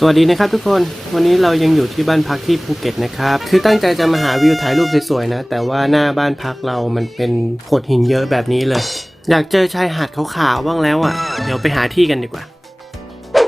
สวัสดีนะครับทุกคนวันนี้เรายังอยู่ที่บ้านพักที่ภูเก็ตนะครับคือตั้งใจจะมาหาวิวถ่ายรูปสวยๆนะ แต่ว่าหน้าบ้านพักเรามันเป็นโขดหินเยอะแบบนี้เลย อยากเจอชายหาดขาวๆบ้างแล้วอะ เดี๋ยวไปหาที่กันดีกว่า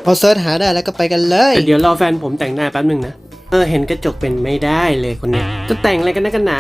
พอเซิร์ชหาได้แล้วก็ไปกันเลยแต่เดี๋ยวรอแฟนผมแต่งหน้าแป๊บหนึงนะเออเห็นกระจกเป็นไม่ได้เลยคนเนี้ยจะแต่งอะไรกันนักกันหนา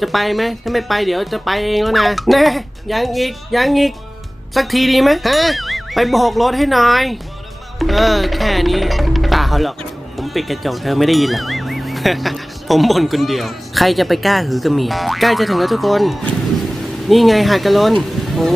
จะไปไหมถ้าไม่ไปเดี๋ยวจะไปเองแล้วนะแน่ยังอีกยังอีกสักทีดีไหมฮะไปโบกรถให้หน่อยเออแค่นี้ เปล่าหรอก ผมปิดกระจกเธอไม่ได้ยินหรอก ผมบ่นคนเดียว ใครจะไปกล้าหือกับเมียใกล้จะถึงแล้วทุกคน นี่ไงหาดกะลนโอ้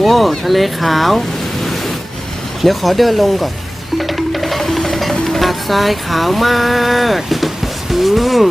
ทะเลขาว เดี๋ยวขอเดินลงก่อนหาดทรายขาวมาก อืม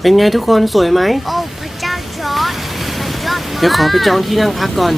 เป็นไงทุกคนสวยไหม โอ้พระเจ้าจอร์ดมันยอดมาก เดี๋ยวขอไปจองที่นั่งพักก่อน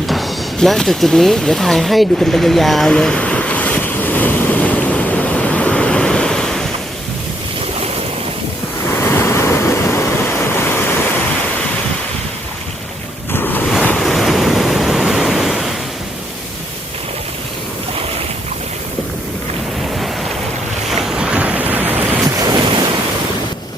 ณจุดจุดๆนี้เดี๋ยวถ่ายให้ดูกันไปยาวๆเลย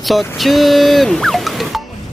สดชื่น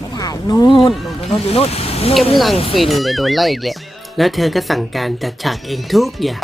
มาถ่ายนู่นนู่นนู่นอยู่นู่นนู่นกำลังฟินเลยโดนไล่อีกแล้วแล้วเธอก็สั่งการจัดฉากเองทุกอย่าง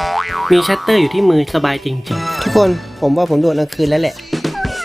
มีชัตเตอร์อยู่ที่มือสบายจริงทุกคนผมว่าผมโดนกลางคืนแล้วแหละ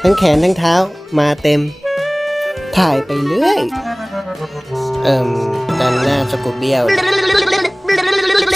ทั้งแขนทั้งเท้ามาเต็ม ถ่ายไปเรื่อย เอิ่มดันหน้าสะกดเบี้ยว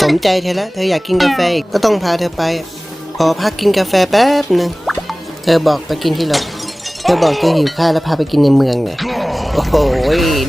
สมใจเธอแล้วเธออยากกินกาแฟอีกก็ต้องพาเธอไปพอพักกินกาแฟแป๊บหนึ่งเธอบอกไปกินที่รถ เธอบอกเธอหิวข้าวแล้วพาไปกินในเมืองเนี่ย โอ้โห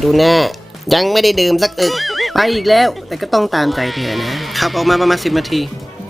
ดูหน้า ยังไม่ได้ดื่มสักอึก ไปอีกแล้ว แต่ก็ต้องตามใจเธอนะ ขับออกมาประมาณ10นาที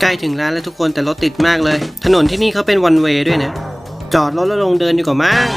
ใกล้ถึงร้านแล้วทุกคนแต่รถติดมากเลย ถนนที่นี่เขาเป็นวันเวย์ด้วยนะ จอดรถแล้วลงเดินดีกว่ามั้ง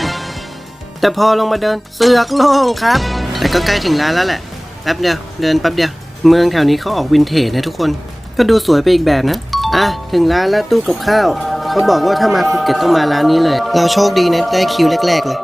แต่พอลงมาเดินเสือกโล่งครับ แต่ก็ใกล้ถึงร้านแล้วแหละ แป๊บเดียว เดินแป๊บเดียว เมืองแถวนี้เขาออกวินเทจนะทุกคน ก็ดูสวยไปอีกแบบนะ อะ ถึงร้านแล้วตู้กับข้าว เขาบอกว่าถ้ามาภูเก็ตต้องมาร้านนี้เลย เราโชคดีนะได้คิวแรก ๆ เลย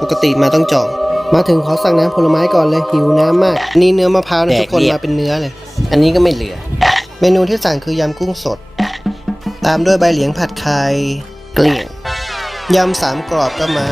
ปกติมาต้องจอง มาถึงขอสั่งน้ำผลไม้ก่อนเลยหิวน้ำมาก นี่เนื้อมะพร้าวนะทุกคนมาเป็นเนื้อเลย อันนี้ก็ไม่เหลือ เมนูที่สั่งคือยำกุ้งสด ตามด้วยใบเหลียงผัดไข่เกลี่ยง ยำสามกรอบก็มา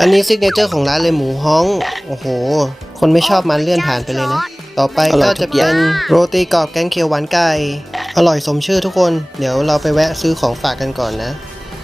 อันนี้ซิกเนเจอร์ของร้านเลยหมูฮ้อง โอ้โห คนไม่ชอบมันเลื่อนผ่านไปเลยนะ ต่อไปก็จะเป็นโรตีกรอบแกงเขียวหวานไก่ อร่อยสมชื่อทุกคน เดี๋ยวเราไปแวะซื้อของฝากกันก่อนนะ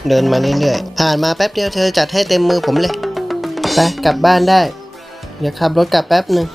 เดินมาเรื่อยๆ ผ่านมาแป๊บเดียวเธอจัดให้เต็มมือผมเลย ไปกลับบ้านได้ เดี๋ยวขับรถกลับแป๊บหนึ่ง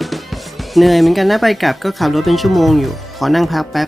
เหนื่อยเหมือนกันนะไปกลับก็ขับรถเป็นชั่วโมงอยู่ ขอนั่งพักแป๊บ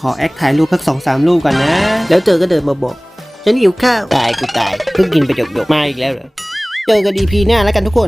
ขอแอคถ่ายรูปสักสองสามรูปก่อนนะ แล้วเจอก็เดินมาบอก ฉันหิวข้าว ตายกูตาย เพิ่งกินไปหยกๆมาอีกแล้วเหรอ เจอกันดีพีหน้าแล้วกันทุกคน